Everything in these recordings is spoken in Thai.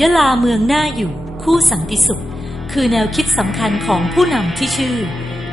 ยะลาเมืองหน่าอยู่คู่สันติสุข คือแนวคิดสำคัญของผู้นำที่ชื่อ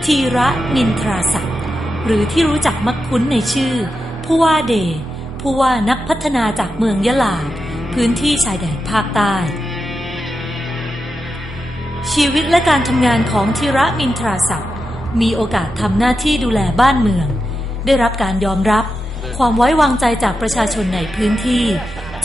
ทีระนินทราศักดิ์หรือที่รู้จักมักคุ้นในชื่อ ผู้ว่าเดผู้ว่านักพัฒนาจากเมืองยะลา พื้นที่ชายแดนภาคใต้ ชีวิตและการทำงานของทีระมินทราศักดิ์มีโอกาสทำหน้าที่ดูแลบ้านเมือง ได้รับการยอมรับ ความไว้วางใจจากประชาชนในพื้นที่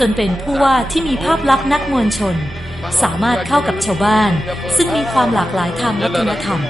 จนเป็นผู้ว่าที่มีภาพลักษณ์นักมวลชน สามารถเข้ากับชาวบ้าน ซึ่งมีความหลากหลายทางวัฒนธรรม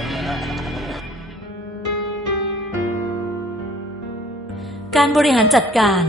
การบริหารจัดการ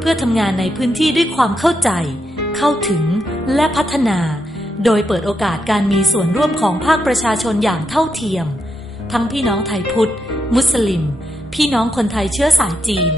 เพื่อทำงานในพื้นที่ด้วยความเข้าใจ เข้าถึงและพัฒนา โดยเปิดโอกาสการมีส่วนร่วมของภาคประชาชนอย่างเท่าเทียม ทั้งพี่น้องไทยพุทธ มุสลิม พี่น้องคนไทยเชื้อสายจีน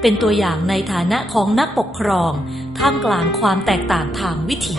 เป็นตัวอย่างในฐานะของนักปกครอง ท่ามกลางความแตกต่างทางวิถี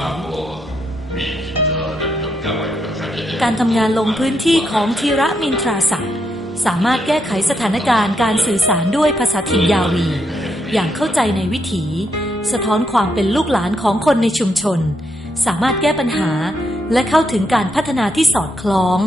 การทำงานลงพื้นที่ของธีระมินทราศักดิ์สามารถแก้ไขสถานการณ์การสื่อสารด้วยภาษาถิ่นยาวี อย่างเข้าใจในวิถี สะท้อนความเป็นลูกหลานของคนในชุมชน สามารถแก้ปัญหาและเข้าถึงการพัฒนาที่สอดคล้อง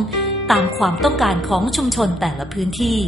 ตามความต้องการของชุมชนแต่ละพื้นที่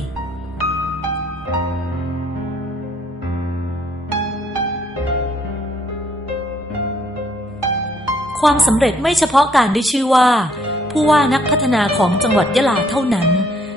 ความสำเร็จไม่เฉพาะการได้ชื่อว่า ผู้ว่านักพัฒนาของจังหวัดยะลาเท่านั้น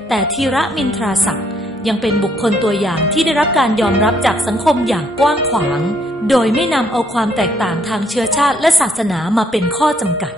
แต่ธีระมินทราศักดิ์ยังเป็นบุคคลตัวอย่างที่ได้รับการยอมรับจากสังคมอย่างกว้างขวาง โดยไม่นำเอาความแตกต่างทางเชื้อชาติและศาสนามาเป็นข้อจำกัด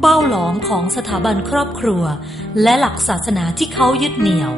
เบ้าหลอมของสถาบันครอบครัว และหลักศาสนาที่เขายึดเหนี่ยว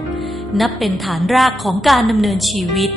นับเป็นฐานรากของการดำเนินชีวิต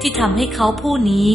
ที่ทำให้เขาผู้นี้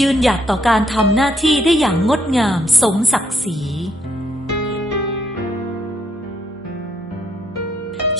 ยืนหยัดต่อการทำหน้าที่ได้อย่างงดงามสมศักดิ์ศรี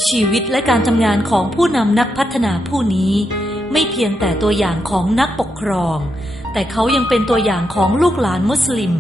ชีวิตและการทำงานของผู้นำนักพัฒนาผู้นี้ ไม่เพียงแต่ตัวอย่างของนักปกครอง แต่เขายังเป็นตัวอย่างของลูกหลานมุสลิม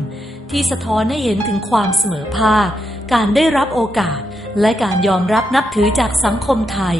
ที่สะท้อนให้เห็นถึงความเสมอภาค การได้รับโอกาส และการยอมรับนับถือจากสังคมไทย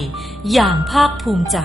อย่างภาคภูมิใจ